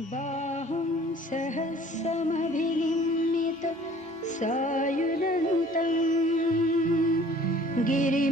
बाहुं सहस्रमभिनिमित सायुधन्तम् गिरिमेखलमुदित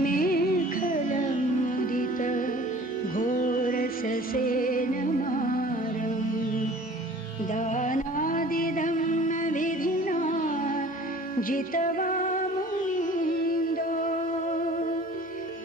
घोरससेनमारम् दानादिदं विधिना जितवामुनीन्दो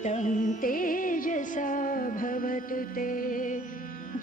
तं तेजसा भवतु ते।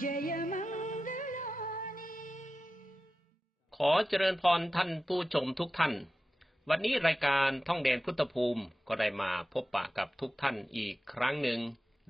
जयमङ्गलानि ขอเจริญพรท่านผู้ชมทุกท่าน วันนี้รายการท่องแดนพุทธภูมิก็ได้มาพบปะกับทุกท่านอีกครั้งหนึ่ง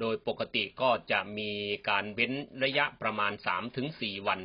โดยปกติก็จะมีการเว้นระยะประมาณ 3-4 วัน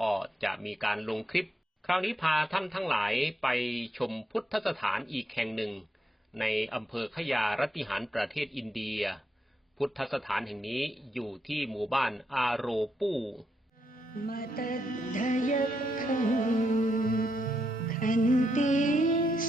ก็จะมีการลงคลิป คราวนี้พาท่านทั้งหลายไปชมพุทธสถานอีกแห่งหนึ่ง ในอำเภอขยารัติหารประเทศอินเดีย พุทธสถานแห่งนี้อยู่ที่หมู่บ้านอาโรปู खन्ति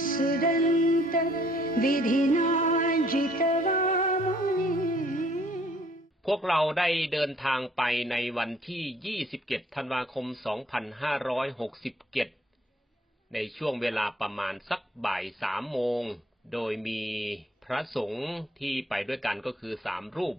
सुदन्त विधिना जितवामुनि พวกเราได้เดินทางไปในวันที่ 27 ธันวาคม 2567 ในช่วงเวลาประมาณสักบ่ายสามโมง โดยมีพระสงฆ์ที่ไปด้วยกันก็คือสามรูป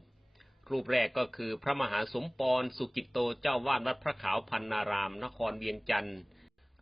รูปแรกก็คือพระมหาสมปองสุกิตโตเจ้าวาดวัดพระขาวพันนาราม นครเวียงจันทร์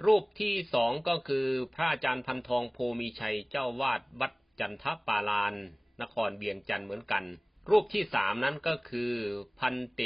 รูปที่สองก็คือพระอาจารย์พันทองโพมีชัยเจ้าวาดวัดจันทปาลาน นครเวียงจันทร์เหมือนกัน รูปที่สามนั้นก็คือพันเต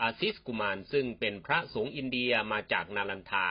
อาซิสกุมารซึ่งเป็นพระสงฆ์อินเดียมาจากนาลันทา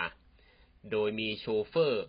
โดยมีโชเฟอร์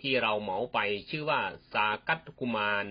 ที่เราเหมาไปชื่อว่าสากัตกุมาร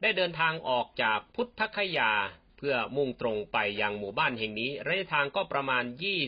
ได้เดินทางออกจากพุทธคยา เพื่อมุ่งตรงไปยังหมู่บ้านแห่งนี้ ระยะทางก็ประมาณ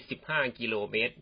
25 กิโลเมตร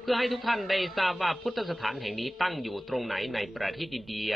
เพื่อให้ทุกท่านได้ทราบว่าพุทธสถานแห่งนี้ตั้งอยู่ตรงไหนในประเทศอินเดีย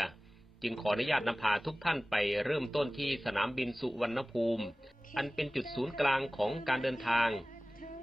จึงขออนุญาตนำพาทุกท่านไปเริ่มต้นที่สนามบินสุวรรณภูมิ อันเป็นจุดศูนย์กลางของการเดินทาง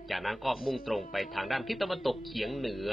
จากนั้นก็มุ่งตรงไปทางด้านทิศตะวันตกเฉียงเหนือ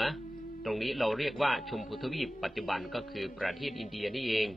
ตรงนี้เราเรียกว่าชมพูทวีปปัจจุบันก็คือประเทศอินเดียนี่เอง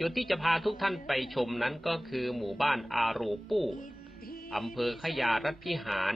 จุดที่จะพาทุกท่านไปชมนั้นก็คือหมู่บ้านอาโรปูอำเภอขยารัฐพิหาร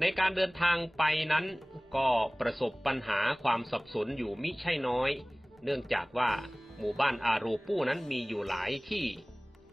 ในการเดินทางไปนั้น ก็ประสบปัญหาความสับสนอยู่มิใช่น้อย เนื่องจากว่าหมู่บ้านอารูปูนั้นมีอยู่หลายที่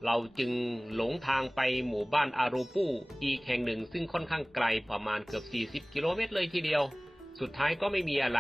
เราจึงหลงทางไปหมู่บ้านอารูปูอีกแห่งหนึ่งซึ่งค่อนข้างไกลประมาณเกือบ 40 กิโลเมตรเลยทีเดียว สุดท้ายก็ไม่มีอะไร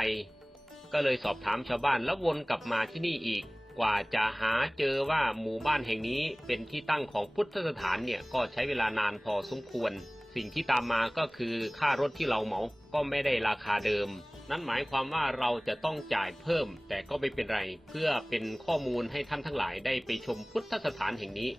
ก็เลยสอบถามชาวบ้านแล้ววนกลับมาที่นี่อีก กว่าจะหาเจอว่าหมู่บ้านแห่งนี้เป็นที่ตั้งของพุทธสถานเนี่ยก็ใช้เวลานานพอสมควร สิ่งที่ตามมาก็คือค่ารถที่เราเหมาก็ไม่ได้ราคาเดิม นั่นหมายความว่าเราจะต้องจ่ายเพิ่ม แต่ก็ไม่เป็นไร เพื่อเป็นข้อมูลให้ท่านทั้งหลายได้ไปชมพุทธสถานแห่งนี้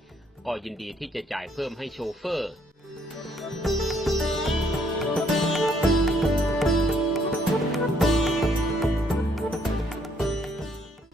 ก็ยินดีที่จะจ่ายเพิ่มให้โชเฟอร์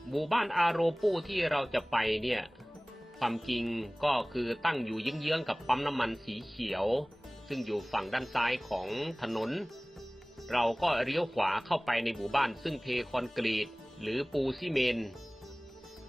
หมู่บ้านอาโรปูที่เราจะไปเนี่ยความจริงก็คือตั้งอยู่เยื้องๆกับปั๊มน้ำมันสีเขียว ซึ่งอยู่ฝั่งด้านซ้ายของถนน เราก็เลี้ยวขวาเข้าไปในหมู่บ้าน ซึ่งเทคอนกรีตหรือปูซีเมน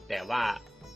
แต่ว่า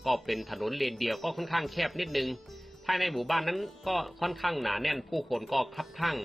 ก็เป็นถนนเลนเดียวก็ค่อนข้างแคบนิดนึง ภายในหมู่บ้านนั้นก็ค่อนข้างหนาแน่นผู้คนก็คลับคลั่ง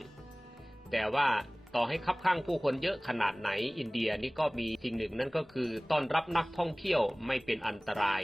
แต่ว่าต่อให้คับข้างผู้คนเยอะขนาดไหนอินเดียนี่ก็มีสิ่งหนึ่งนั่นก็คือต้อนรับนักท่องเที่ยวไม่เป็นอันตราย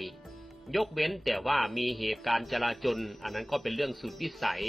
ยกเว้นแต่ว่ามีเหตุการณ์จลาจลอันนั้นก็เป็นเรื่องสุดวิสัย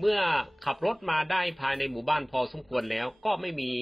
เมื่อขับรถมาได้ภายในหมู่บ้านพอสมควรแล้ว ก็ไม่มี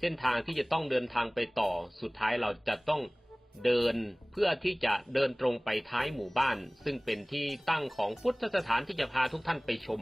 เส้นทางที่จะต้องเดินทางไปต่อ สุดท้ายเราจะต้องเดินเพื่อที่จะเดินตรงไปท้ายหมู่บ้าน ซึ่งเป็นที่ตั้งของพุทธสถานที่จะพาทุกท่านไปชม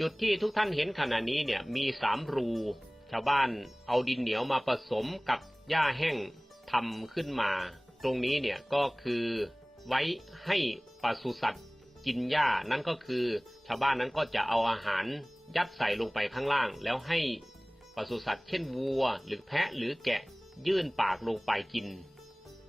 จุดที่ทุกท่านเห็นขณะนี้เนี่ยมีสามรู ชาวบ้านเอาดินเหนียวมาผสมกับหญ้าแห้ง ทำขึ้นมา ตรงนี้เนี่ยก็คือไว้ให้ปศุสัตว์กินหญ้านั่นก็คือ ชาวบ้านนั้นก็จะเอาอาหารยัดใส่ลงไปข้างล่าง แล้วให้ปศุสัตว์เช่นวัว หรือแพะหรือแกะยื่นปากลงไปกิน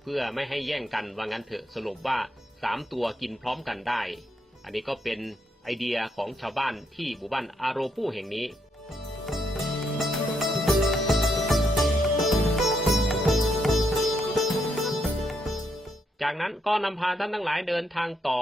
เพื่อไม่ให้แย่งกันว่างั้นเถอะสรุปว่าสามตัวกินพร้อมกันได้ อันนี้ก็เป็นไอเดียของชาวบ้านที่หมู่บ้านอาโรปูแห่งนี้ จากนั้นก็นำพาท่านทั้งหลายเดินทางต่อ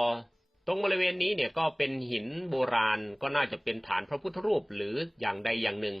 ตรงบริเวณนี้เนี่ยก็เป็นหินโบราณก็น่าจะเป็นฐานพระพุทธรูปหรืออย่างใดอย่างหนึ่ง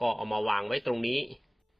ก็เอามาวางไว้ตรงนี้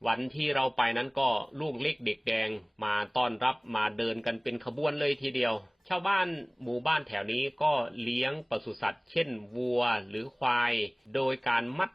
วันที่เราไปนั้นก็ลูกเล็กเด็กแดงมาต้อนรับมาเดินกันเป็นขบวนเลยทีเดียว ชาวบ้านหมู่บ้านแถวนี้ก็เลี้ยงปศุสัตว์ เช่น วัวหรือควาย โดยการมัด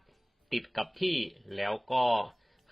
ติดกับที่แล้วก็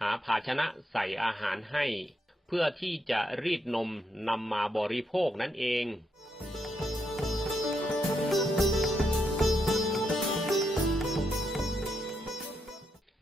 หาภาชนะใส่อาหารให้ พื่อที่จะรีดนมนำมาบริโภคนั่นเอง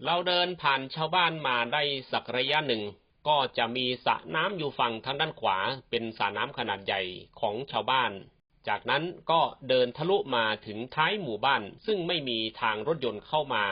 เราเดินผ่านชาวบ้านมาได้สักระยะหนึ่ง ก็จะมีสระน้ำอยู่ฝั่งทางด้านขวา เป็นสระน้ำขนาดใหญ่ของชาวบ้าน จากนั้นก็เดินทะลุมาถึงท้ายหมู่บ้าน ซึ่งไม่มีทางรถยนต์เข้ามา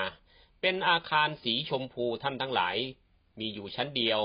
เป็นอาคารสีชมพูท่านทั้งหลาย มีอยู่ชั้นเดียว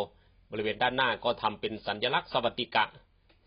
บริเวณด้านหน้าก็ทำเป็นสัญลักษณ์สวัสดิกะ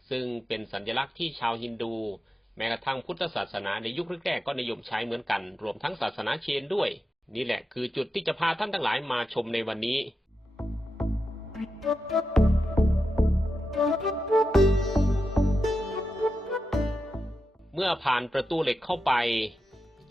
ซึ่งเป็นสัญลักษณ์ที่ชาวฮินดู แม้กระทั่งพุทธศาสนาในยุคแรกๆก็นิยมใช้เหมือนกัน รวมทั้งศาสนาเชนด้วย นี่แหละคือจุดที่จะพาท่านทั้งหลายมาชมในวันนี้เมื่อผ่านประตูเหล็กเข้าไป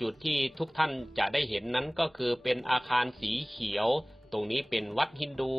จุดที่ทุกท่านจะได้เห็นนั้นก็คือเป็นอาคารสีเขียว ตรงนี้เป็นวัดฮินดู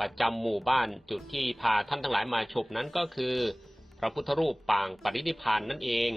ประจำหมู่บ้านจุดที่พาท่านทั้งหลายมาชมนั้นก็คือ พระพุทธรูปปางปรินิพานนั่นเอง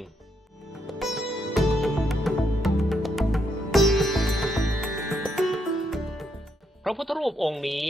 พระพุทธรูปองค์นี้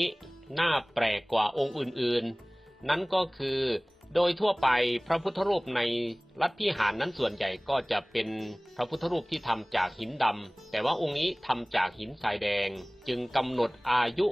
น่าแปลกกว่าองค์อื่นๆ นั่นก็คือโดยทั่วไปพระพุทธรูปในลัทธิหารนั้นส่วนใหญ่ก็จะเป็นพระพุทธรูปที่ทำจากหินดำแต่ว่าองค์นี้ทำจากหินทรายแดง จึงกำหนดอายุ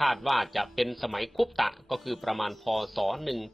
คาดว่าจะเป็นสมัยคุปตะก็คือประมาณพศ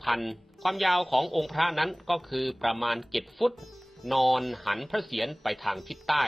1000 ความยาวขององค์พระนั้นก็คือประมาณเจ็ดฟุต นอนหันพระเศียรไปทางทิศใต้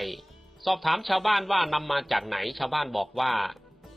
สอบถามชาวบ้านว่านำมาจากไหนชาวบ้านบอกว่า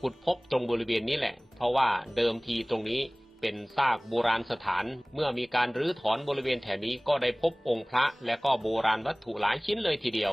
ขุดพบตรงบริเวณนี้แหละ เพราะว่าเดิมทีตรงนี้เป็นซากโบราณสถาน เมื่อมีการรื้อถอนบริเวณแถวนี้ก็ได้พบองค์พระและก็โบราณวัตถุหลายชิ้นเลยทีเดียว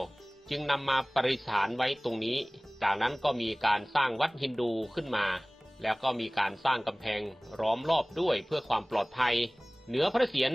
จึงนำมาประดิษฐานไว้ตรงนี้ จากนั้นก็มีการสร้างวัดฮินดูขึ้นมา แล้วก็มีการสร้างกำแพงล้อมรอบด้วยเพื่อความปลอดภัย เหนือพระเศียร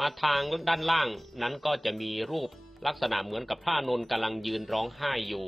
มาทางด้านล่างนั้นก็จะมีรูปลักษณะเหมือนกับพระนนท์กำลังยืนร้องไห้อยู่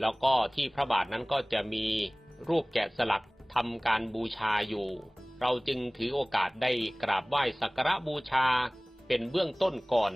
แล้วก็ที่พระบาทนั้นก็จะมีรูปแกะสลักทำการบูชาอยู่ เราจึงถือโอกาสได้กราบไหว้สักการะบูชาเป็นเบื้องต้นก่อน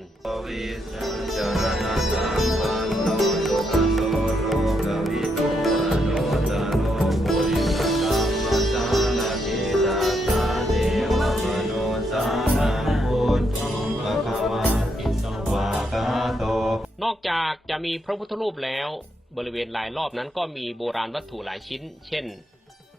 จากจะมีพระพุทธรูปแล้ว บริเวณรายรอบนั้นก็มีโบราณวัตถุหลายชิ้น เช่น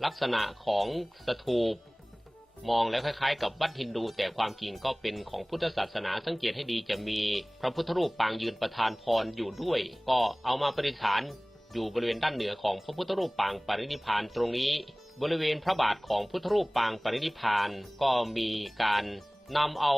ลักษณะของสถูป มองแล้วคล้ายๆ กับวัดฮินดู แต่ความจริงก็เป็นของพุทธศาสนาสังเกตให้ดีจะมีพระพุทธรูปปางยืนประทานพรอยู่ด้วย ก็เอามาประดิษฐานอยู่บริเวณด้านเหนือของพระพุทธรูปปางปรินิพานตรงนี้ บริเวณพระบาทของพุทธรูปปางปรินิพานก็มีการ นำเอา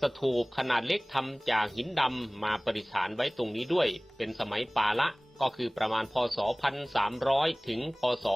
สถูปขนาดเล็กทำจากหินดำมาประดิษฐานไว้ตรงนี้ด้วย เป็นสมัยปาละก็คือประมาณพศ 1300 ถึง พศ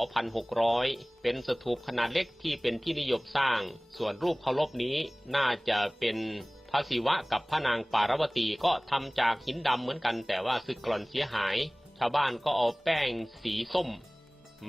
1600 เป็นสถูปขนาดเล็กที่เป็นที่นิยมสร้าง ส่วนรูปเคารพนี้น่าจะเป็นพระศิวะกับพระนางปารวตีก็ทำจากหินดำเหมือนกัน แต่ว่าสึกกร่อนเสียหาย ชาวบ้านก็เอาแป้งสีส้ม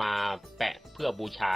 มาแปะเพื่อบูชา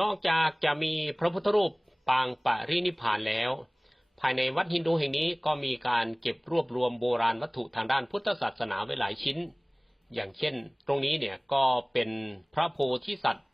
นอกจากจะมีพระพุทธรูปปางปรินิพพานแล้ว ภายในวัดฮินดูแห่งนี้ก็มีการเก็บรวบรวมโบราณวัตถุทางด้านพุทธศาสนาไว้หลายชิ้น อย่างเช่น ตรงนี้เนี่ยก็เป็นพระโพธิสัตว์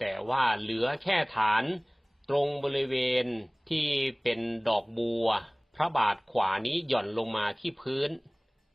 แต่ว่าเหลือแค่ฐานตรงบริเวณที่เป็นดอกบัว พระบาทขวานี้หย่อนลงมาที่พื้น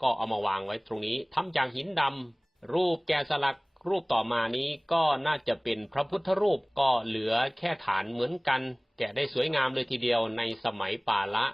ก็เอามาวางไว้ตรงนี้ทำจากหินดำรูปแกะสลัก รูปต่อมานี้ก็น่าจะเป็นพระพุทธรูปก็เหลือแค่ฐานเหมือนกัน แกะได้สวยงามเลยทีเดียวในสมัยปาละ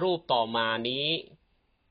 รูปต่อมานี้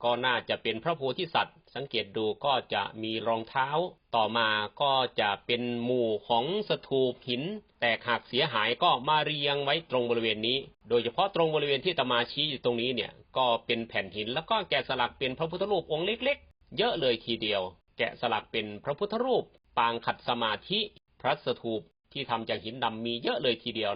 ก็น่าจะเป็นพระโพธิสัตว์ สังเกตดูก็จะมีรองเท้า ต่อมาก็จะเป็นหมู่ของสถูปหิน แตกหักเสียหายก็มาเรียงไว้ตรงบริเวณนี้ โดยเฉพาะตรงบริเวณที่ตมาชี้อยู่ตรงนี้เนี่ยก็เป็นแผ่นหินแล้วก็แกะสลักเป็นพระพุทธรูปองค์เล็ก ๆ เยอะเลยทีเดียว แกะสลักเป็นพระพุทธรูป ปางขัดสมาธิ พระสถูปที่ทำจากหินดำมีเยอะเลยทีเดียว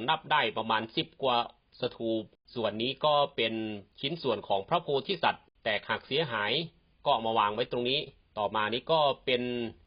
นับได้ประมาณสิบกว่าสถูป ส่วนนี้ก็เป็นชิ้นส่วนของพระโพธิสัตว์ แตกหักเสียหาย ก็มาวางไว้ตรงนี้ ต่อมานี้ก็เป็น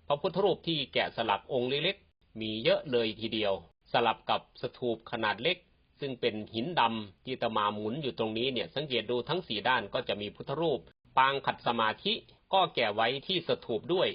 พระพุทธรูปที่แกะสลักองค์เล็กๆ มีเยอะเลยทีเดียว สลับกับสถูปขนาดเล็ก ซึ่งเป็นหินดำที่ตมาหมุนอยู่ตรงนี้เนี่ย สังเกตดูทั้งสี่ด้านก็จะมีพุทธรูป ปางขัดสมาธิก็แกะไว้ที่สถูปด้วย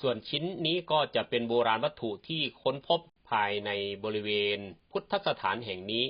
ส่วนชิ้นนี้ก็จะเป็นโบราณวัตถุที่ค้นพบภายในบริเวณ พุทธสถานแห่งนี้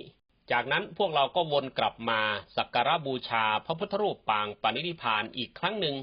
จากนั้นพวกเราก็วนกลับมาสักการะบูชาพระพุทธรูปปางปณิธิพานอีกครั้งหนึ่ง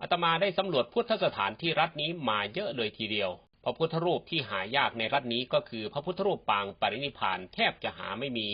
อาตมาได้สำรวจพุทธสถานที่รัฐนี้มาเยอะเลยทีเดียว พระพุทธรูปที่หายากในรัฐนี้ก็คือพระพุทธรูปปางปรินิพานแทบจะหาไม่มี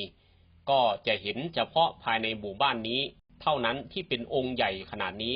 ก็จะเห็นเฉพาะภายในหมู่บ้านนี้ เท่านั้นที่เป็นองค์ใหญ่ขนาดนี้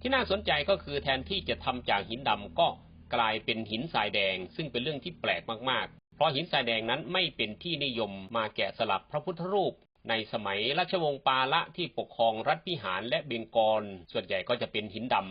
ที่น่าสนใจก็คือแทนที่จะทำจากหินดำก็กลายเป็นหินทรายแดง ซึ่งเป็นเรื่องที่แปลกมากๆ เพราะหินทรายแดงนั้นไม่เป็นที่นิยมมาแกะสลักพระพุทธรูป ในสมัยราชวงศ์ปาละที่ปกครองรัฐพิหารและเบงกอลส่วนใหญ่ก็จะเป็นหินดำ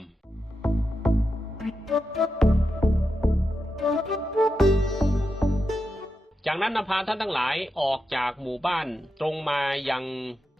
จากนั้นนำพาท่านทั้งหลายออกจากหมู่บ้านตรงมายัง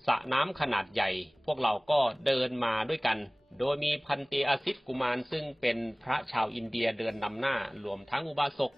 สระน้ำขนาดใหญ่ พวกเราก็เดินมาด้วยกัน โดยมีพันเตอาซิตกุมารซึ่งเป็นพระชาวอินเดียเดินนำหน้ารวมทั้งอุบาสก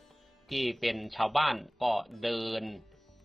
ที่เป็นชาวบ้านก็เดิน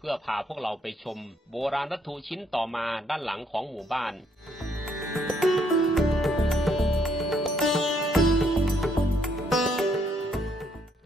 พื่อพาพวกเราไปชม โบราณวัตถุชิ้นต่อมาด้านหลังของหมู่บ้าน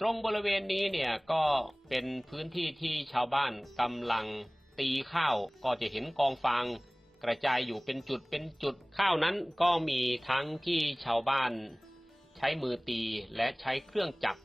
ตรงบริเวณนี้เนี่ยก็เป็นพื้นที่ที่ชาวบ้านกำลังตีข้าวก็จะเห็นกองฟางกระจายอยู่เป็นจุดเป็นจุดข้าวนั้นก็มีทั้งที่ชาวบ้านใช้มือตีและใช้เครื่องจักร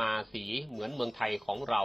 มาสีเหมือนเมืองไทยของเรา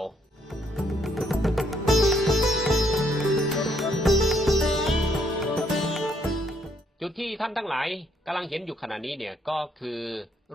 จุดที่ท่านทั้งหลายกำลังเห็นอยู่ขณะนี้เนี่ยก็คือ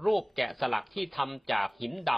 รูปแกะสลักที่ทำจากหินด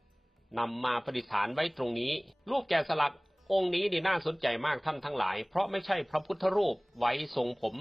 ำนำมาประดิษฐานไว้ตรงนี้ รูปแกะสลักองค์นี้นี่น่าสนใจมากท่านทั้งหลาย เพราะไม่ใช่พระพุทธรูปไว้ทรงผม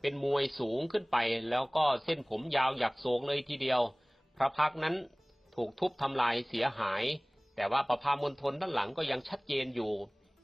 เป็นมวยสูงขึ้นไป แล้วก็เส้นผมยาวหยักโศกเลยทีเดียว พระพักนั้นถูกทุบทำลายเสียหาย แต่ว่าประพามณฑลด้านหลังก็ยังชัดเจนอยู่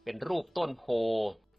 เป็นรูปต้นโพ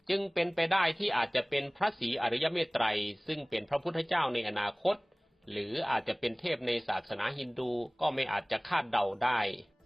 จึงเป็นไปได้ที่อาจจะเป็นพระศรีอริยเมตไตร ซึ่งเป็นพระพุทธเจ้าในอนาคต หรืออาจจะเป็นเทพในศาสนาฮินดูก็ไม่อาจจะคาดเดาได้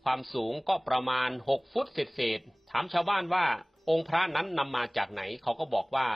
ความสูงก็ประมาณ 6 ฟุตเศษถามชาวบ้านว่าองค์พระนั้นนำมาจากไหนเขาก็บอกว่า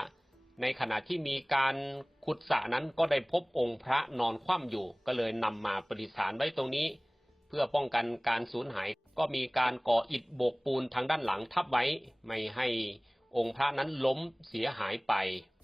ในขณะที่มีการขุดสระนั้นก็ได้พบองค์พระนอนคว่ำอยู่ ก็เลยนำมาประดิษฐานไว้ตรงนี้ เพื่อป้องกันการสูญหายก็มีการก่ออิฐโบกปูนทางด้านหลังทับไว้ไม่ให้ องค์พระนั้นล้มเสียหายไป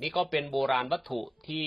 นี่ก็เป็นโบราณวัตถุที่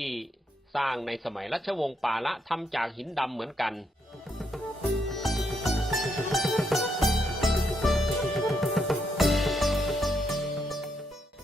สร้างในสมัยรัชวงศ์ปาละทำจากหินดำเหมือนกัน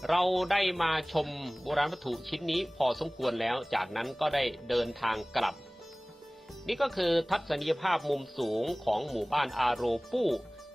เราได้มาชมโบราณวัตถุชิ้นนี้พอสมควรแล้ว จากนั้นก็ได้เดินทางกลับ นี่ก็คือทัศนียภาพมุมสูงของหมู่บ้านอาโรปู้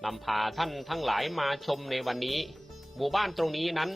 นำพาท่านทั้งหลายมาชมในวันนี้ หมู่บ้านตรงนี้นั้น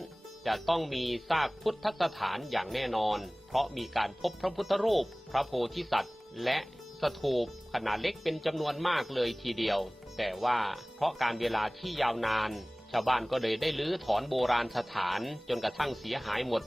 จะต้องมีซากพุทธสถานอย่างแน่นอน เพราะมีการพบพระพุทธรูป พระโพธิสัตว์ และสถูปขนาดเล็กเป็นจำนวนมากเลยทีเดียว แต่ว่าเพราะการเวลาที่ยาวนาน ชาวบ้านก็เลยได้ลื้อถอนโบราณสถานจนกระทั่งเสียหายหมด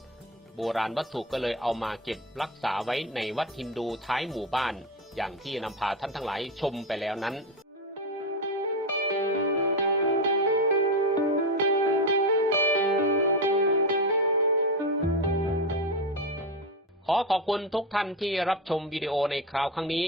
โบราณวัตถุก็เลยเอามาเก็บรักษาไว้ในวัดฮินดูท้ายหมู่บ้าน อย่างที่นำพาท่านทั้งหลายชมไปแล้วนั้น คุณทุกท่านที่รับชมวิดีโอในคราวครั้งนี้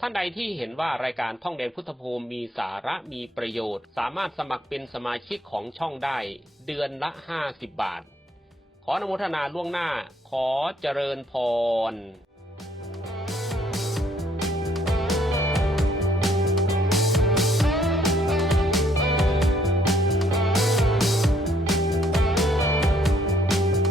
ท่านใดที่เห็นว่ารายการท่องแดนพุทธภูมิมีสาระมีประโยชน์ สามารถสมัครเป็นสมาชิกของช่องได้เดือนละ 50 บาท ขออนุโมทนาล่วงหน้าขอเจริญพร